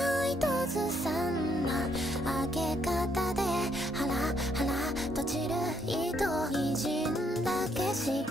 ないずさんな開け方でハラハラと散る糸滲んだ景色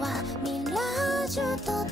はミラージュと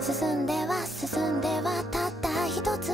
進んでは進んではたった一つ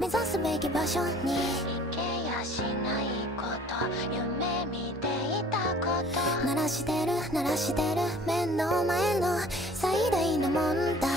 目指すべき場所に行けやしないこと夢見ていたこと鳴らしてる鳴らしてる目の前の最大の問題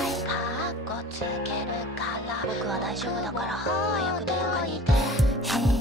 つけるから僕は大丈夫だから早く電話にて、hey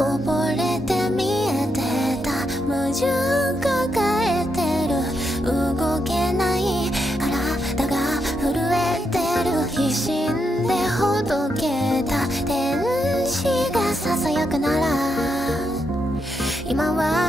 溺れて見えてた。矛盾抱えてる。動けない体が震えてる。必死でほどけた。天使がささやくなら。今は